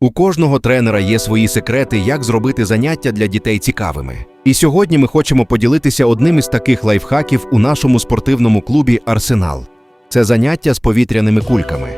У кожного тренера є свої секрети, як зробити заняття для дітей цікавими. І сьогодні ми хочемо поділитися одним із таких лайфхаків у нашому спортивному клубі Арсенал. Це заняття з повітряними кульками.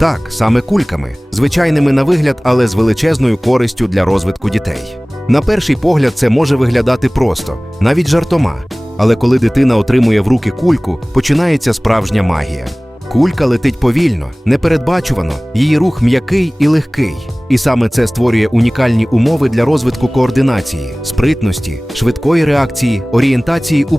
Так, саме кульками, звичайними на вигляд, але з величезною користю для розвитку дітей. На перший погляд, це може виглядати просто, навіть жартома. Але коли дитина отримує в руки кульку, починається справжня магія. Кулька летить повільно, непередбачувано, її рух м'який і легкий. І саме це створює унікальні умови для розвитку координації, спритності, швидкої реакції, орієнтації у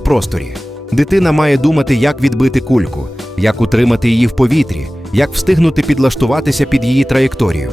просторі. Дитина має думати, як відбити кульку, як утримати її в повітрі, як встигнути підлаштуватися під її траєкторію.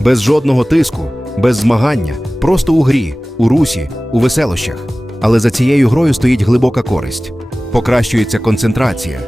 Без жодного тиску, без змагання, просто у грі, у русі, у веселощах. Але за цією грою стоїть глибока користь. Покращується концентрація,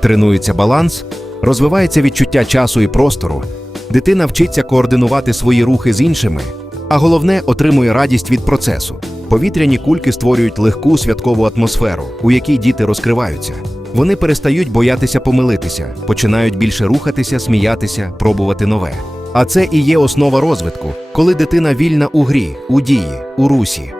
тренується баланс, розвивається відчуття часу і простору. Дитина вчиться координувати свої рухи з іншими, а головне отримує радість від процесу. Повітряні кульки створюють легку святкову атмосферу, у якій діти розкриваються. Вони перестають боятися помилитися, починають більше рухатися, сміятися, пробувати нове. А це і є основа розвитку, коли дитина вільна у грі, у дії, у русі.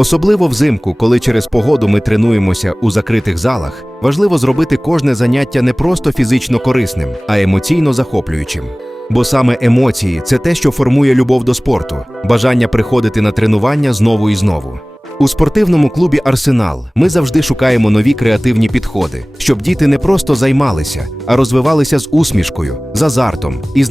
Особливо взимку, коли через погоду ми тренуємося у закритих залах, важливо зробити кожне заняття не просто фізично корисним, а емоційно захоплюючим. Бо саме емоції це те, що формує любов до спорту, бажання приходити на тренування знову і знову. У спортивному клубі Арсенал ми завжди шукаємо нові креативні підходи, щоб діти не просто займалися, а розвивалися з усмішкою, з азартом і з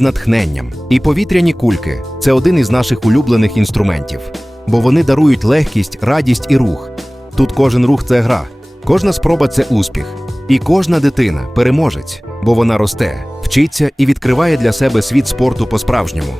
натхненням. І повітряні кульки це один із наших улюблених інструментів, бо вони дарують легкість, радість і рух. Тут кожен рух це гра, кожна спроба це успіх, і кожна дитина переможець, бо вона росте, вчиться і відкриває для себе світ спорту по-справжньому.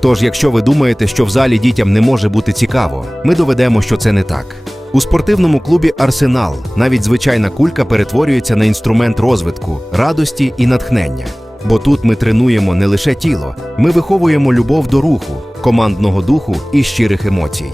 Тож, якщо ви думаєте, що в залі дітям не може бути цікаво, ми доведемо, що це не так. У спортивному клубі Арсенал навіть звичайна кулька перетворюється на інструмент розвитку, радості і натхнення. Бо тут ми тренуємо не лише тіло, ми виховуємо любов до руху, командного духу і щирих емоцій.